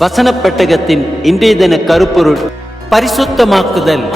வசனப் பெட்டகத்தின் இன்றைய தின கருப்பொருள் பரிசுத்தமாக்குதல்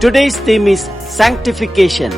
Today's theme is sanctification.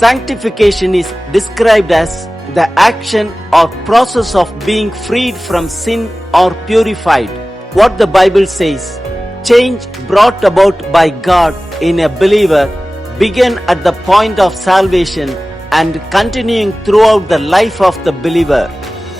Sanctification is described as the action or process of being freed from sin or purified. What the Bible says, change brought about by God in a believer begin at the point of salvation and continuing throughout the life of the believer.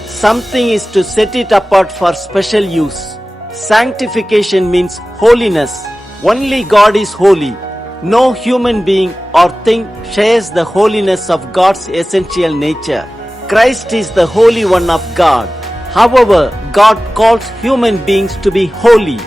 Something is to set it apart for special use. Sanctification means holiness. Only God is holy. No human being or thing shares the holiness of God's essential nature. Christ is the Holy One of God. However, God calls human beings to be holy.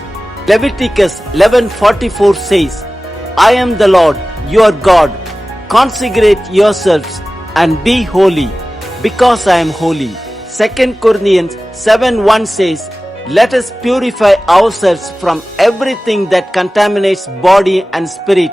Leviticus 11:44 says, "I am the Lord, your God. Consecrate yourselves and be holy, because I am holy." 2 Corinthians 7:1 says, let us purify ourselves from everything that contaminates body and spirit,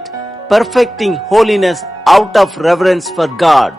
perfecting holiness out of reverence for God.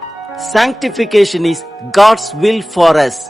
Sanctification is God's will for us.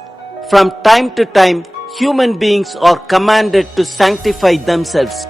From time to time, human beings are commanded to sanctify themselves.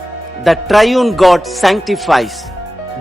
The triune God sanctifies.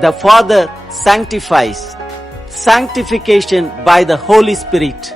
The Father sanctifies. Sanctification by the Holy Spirit.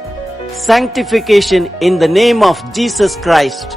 Sanctification in the name of Jesus Christ.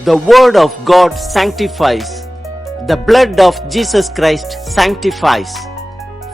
The Word of God sanctifies. The blood of Jesus Christ sanctifies.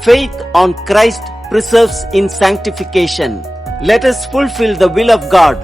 Faith on Christ preserves in sanctification. Let us fulfill the will of God.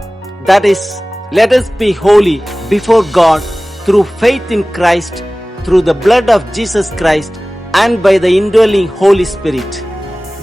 That is, let us be holy before God through faith in Christ, through the blood of Jesus Christ, and by the indwelling Holy Spirit.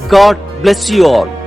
God bless you all.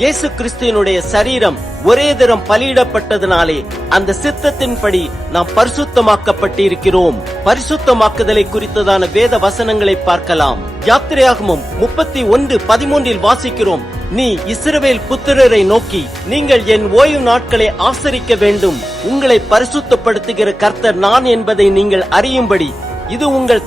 இயேசு கிறிஸ்துவனுடைய சரீரம் ஒரே தரம் பலியிடப்பட்டதினாலே அந்த சித்தத்தின்படி நாம் பரிசுத்தமாக்கப்பட்டிருக்கிறோம். பரிசுத்தமாக்குதலை குறித்ததான வேத வசனங்களை பார்க்கலாம். யாத்திரையாகமும் முப்பத்தி ஒன்று பதிமூன்றில் வாசிக்கிறோம். நீ இஸ்ரவேல் புத்திரரை நோக்கி நீங்கள் என் ஓய்வு நாட்களை ஆசரிக்க வேண்டும். உங்களை பரிசுத்தப்படுத்துகிற கர்த்தர் நான் என்பதை நீங்கள் அறியும்படி இது உங்கள்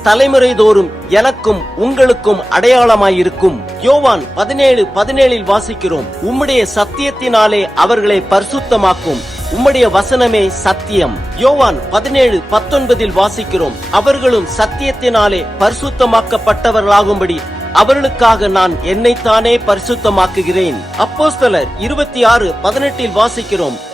தலைமுறை தோறும் எனக்கும் உங்களுக்கும் அடையாளமாயிருக்கும். யோவான் பதினேழு பதினேழில் வாசிக்கிறோம். உம்முடைய சத்தியத்தினாலே அவர்களை பரிசுத்தமாக்கும். உம்முடைய வசனமே சத்தியம். யோவான் பதினேழு பத்தொன்பதில் வாசிக்கிறோம். அவர்களும் சத்தியத்தினாலே பரிசுத்தமாக்கப்பட்டவர்களாகும்படி அவர்களுக்காக நான் என்னைத்தானே பரிசுத்தமாக்குகிறேன். அப்போஸ்தலர் இருபத்தி ஆறு பதினெட்டில் வாசிக்கிறோம்.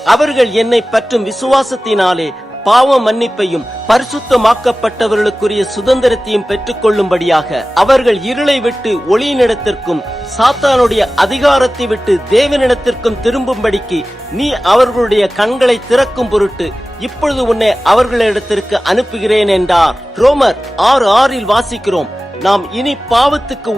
அவர்கள் என்னை பற்றும் விசுவாசத்தினாலே பாவ மன்னிப்பையும் பரிசுத்தமாக்கப்பட்டவர்களுக்குரிய சுதந்திரத்தையும் பெற்றுக் கொள்ளும்படியாக அவர்கள் இருளை விட்டு ஒளியினிடத்திற்கும் சாத்தானுடைய அதிகாரத்தை விட்டு தேவனிடத்திற்கும் திரும்பும்படிக்கு நீ அவர்களுடைய கண்களை திறக்கும் பொருட்டு இப்பொழுது உன்னை அவர்களிடத்திற்கு அனுப்புகிறேன் என்றார். ரோமர் ஆறு ஆறில் வாசிக்கிறோம். நாம் இனி பாவத்துக்கு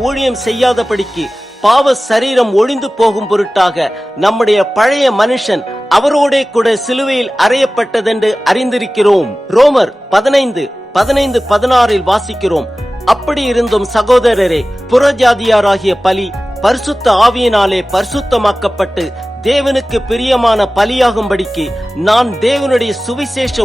ஊழியம் செய்யாதபடிக்கு பாவ சரீரம் ஒழிந்து போகும் பொருட்டாக நம்முடைய பழைய மனுஷன் அவரோடே கூட சிலுவையில் அறையப்பட்டதென்று அறிந்திருக்கிறோம். ரோமர் பதினைந்து பதினைந்து பதினாறில் வாசிக்கிறோம். அப்படி இருந்தும் சகோதரரே புறஜாதியாராகிய பலி பரிசுத்த ஆவியினாலே பரிசுத்தமாக்கப்பட்டு தேவனுக்கு பிரியமான பலியாகும்படிக்கு நான் தேவனுடைய சுவிசேஷ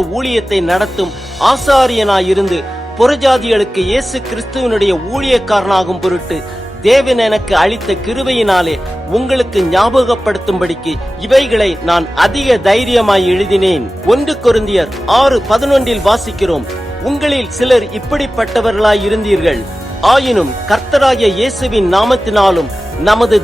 ஊழியத்தை நடத்தும் ஆசாரியனாயிருந்து புறஜாதிகளுக்கு இயேசு கிறிஸ்துவனுடைய ஊழியக்காரனாகும் பொருட்டு தேவன் எனக்கு அளித்த கிருபையினாலே உங்களுக்கு ஞாபகப்படுத்தும்படிக்கு இவைகளை நான் அதிக தைரியமாய் எழுதினேன். ஒன்று கொருந்தியர் ஆறு பதினொன்றில் வாசிக்கிறோம். உங்களில் சிலர் இப்படிப்பட்டவர்களாய் இருந்தீர்கள். ஆயினும் கர்த்தராகிய இயேசுவின் நாமத்தினாலும் நமது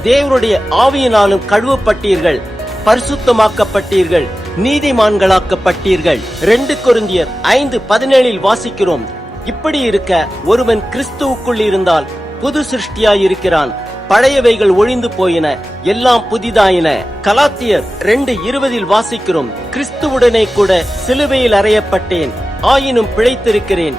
தேவனுடைய ஆவியினாலும் கழுவப்பட்டீர்கள். பரிசுத்தமாக்கப்பட்டீர்கள். நீதிமான்களாக்கப்பட்டீர்கள். ரெண்டு கொருந்தியர் ஐந்து பதினேழில் வாசிக்கிறோம். இப்படி இருக்க ஒருவன் கிறிஸ்துவுக்குள் இருந்தால் புது சிருஷ்டியாயிருக்கிறான். பழையவைகள் ஒழிந்து போயின. எல்லாம் புதிதாயின. கலாத்தியர் ரெண்டு இருபதில் வாசிக்கிறோம். கிறிஸ்துவுடனே கூட சிலுவையில் அறையப்பட்டேன். ஆயினும் பிழைத்திருக்கிறேன்.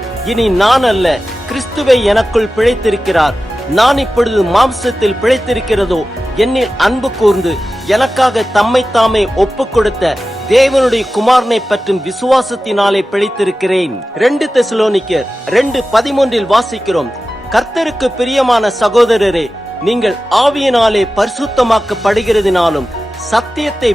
இனி நான் அல்ல. கிறிஸ்துவை எனக்குள் பிழைத்திருக்கிறார். நான் இப்பொழுது மாம்சத்தில் பிழைத்திருக்கிறதோ என்னில் அன்பு கூர்ந்து எனக்காக தம்மை தாமே ஒப்புக் கொடுத்த தேவனுடைய குமாரனை பற்றும் விசுவாசத்தினாலே பிழைத்திருக்கிறேன். ரெண்டு தெசலோனிக்கர் ரெண்டு பதிமூன்றில் வாசிக்கிறோம். கர்த்தருக்கு பிரியமான சகோதரரே நீங்கள் ஆவியினாலே பரிசுத்தமாக்கப்படுகிறதினாலும் சத்தியத்தை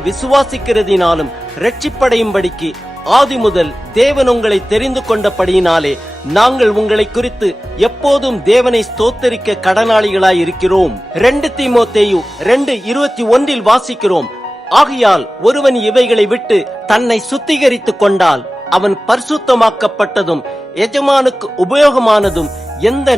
விசுவாசிக்கிறதினாலும் ரட்சிப்படையும்படிக்கு ஆதி முதல் தேவன் உங்களை தெரிந்து கொண்டபடியினாலே நாங்கள் உங்களை குறித்து எப்போதும் தேவனை ஸ்தோத்தரிக்க கடனாளிகளாய் இருக்கிறோம். ரெண்டு தீமோத்தேயு ரெண்டு இருபத்தி ஒன்றில் வாசிக்கிறோம். ஆகையால் ஒருவன் இவைகளை விட்டு தன்னை சுத்திகரித்துக் கொண்டால் அவன் பரிசுத்தமாக்கப்பட்டதும் எஜமானுக்கு உபயோகமானதும் எந்த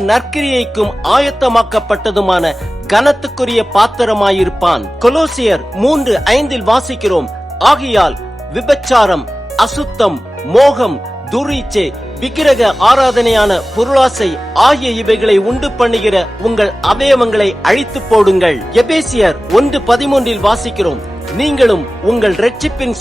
நற்கிரியைக்கும் ஆயத்தமாக்கப்பட்டதுமான கனத்துக்குரிய பாத்திரமாயிருப்பான். கொலோசியர் மூன்று ஐந்தில் வாசிக்கிறோம். ஆகையால் விபச்சாரம் அசுத்தம் மோகம் துரீச்சே விக்கிரக ஆராதனையான பொருளாசை ஆகிய இவைகளை உண்டு பண்ணுகிற உங்கள் அவயவங்களை அழித்து போடுங்கள். எபேசியர் ஒன்று பதிமூன்றில் வாசிக்கிறோம். நீங்களும் உங்கள் ரட்சிப்பின்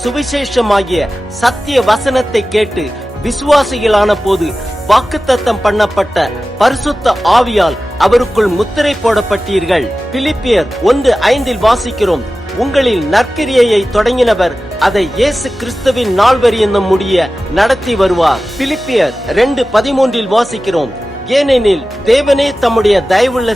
சுவிசேஷமாகிய சத்திய வசனத்தை கேட்டு விசுவாசிகளான போது வாக்குத்தத்தம் பண்ணப்பட்ட பரிசுத்த ஆவியால் அவருக்குள் முத்திரை போடப்பட்டீர்கள். பிலிப்பியர் ஒன்று ஐந்தில் வாசிக்கிறோம். உங்களில் நற்கிரியையை தொடங்கினவர் அதை இயேசு கிறிஸ்துவின் நால்வரி என்னும் முடிய நடத்தி வருவார். பிலிப்பியர் ரெண்டு பதிமூன்றில் வாசிக்கிறோம். ஏனெனில் தேவனே தம்முடைய தயவுள்ள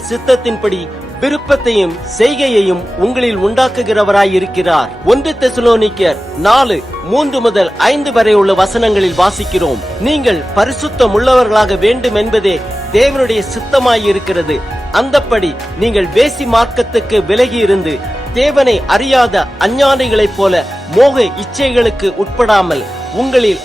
சித்தத்தின்படி விருப்பத்தையும் செய்கையையும் உங்களில் உண்டாக்குகிறவராயிருக்கிறார். ஒன்று தெசலோனிக்கர் நாலு மூன்று முதல் ஐந்து வரை உள்ள வசனங்களில் வாசிக்கிறோம். நீங்கள் பரிசுத்தம் உள்ளவர்களாக வேண்டும் என்பதே தேவனுடைய சித்தமாயிருக்கிறது. அந்தப்படி நீங்கள் வேசி மார்க்கத்துக்கு விலகி இருந்து தேவனை அறியாத அஞ்ஞானிகளைப் போல மோக இச்சைகளுக்கு உட்படாமல் உங்களில்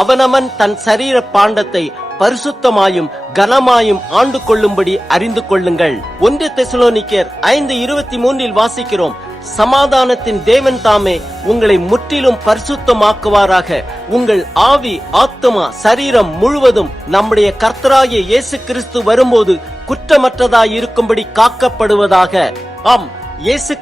அவனவன் தன் சரீர பாண்டத்தை பரிசுத்தமாயும் கனமாயும் ஆண்டு கொள்ளும்படி அறிந்து கொள்ளுங்கள். ஒன்று தெசலோனிக்கர் ஐந்து இருபத்தி மூன்றில் வாசிக்கிறோம். சமாதானத்தின் தேவன் தாமே உங்களை முற்றிலும் பரிசுத்தமாக்குவாராக. உங்கள் ஆவி ஆத்மா சரீரம் முழுவதும் நம்முடைய கர்த்தராகிய இயேசு கிறிஸ்து வரும்போது குற்றமற்றதாய் இருக்கும்படி காக்கப்படுவதாக. ஆம் இயேசு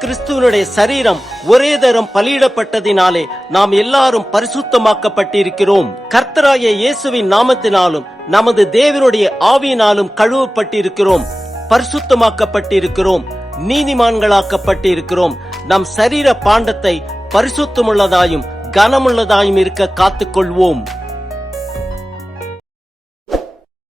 கிறிஸ்துவனுடைய சரீரம் ஒரே தரம் பலியிடப்பட்டதினாலே நாம் எல்லாரும் பரிசுத்தமாக்கப்பட்டிருக்கிறோம். கர்த்தராய இயேசுவின் நாமத்தினாலும் நமது தேவனுடைய ஆவியினாலும் கழுவப்பட்டிருக்கிறோம். பரிசுத்தமாக்கப்பட்டிருக்கிறோம். நீதிமான்களாக்கப்பட்டிருக்கிறோம். நம் சரீர பாண்டத்தை பரிசுத்தமுள்ளதாயும் கனமுள்ளதாயும் இருக்க காத்துக்கொள்வோம்.